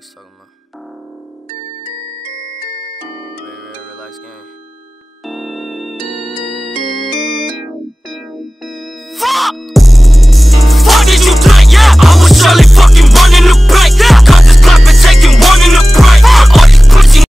Alex talking about?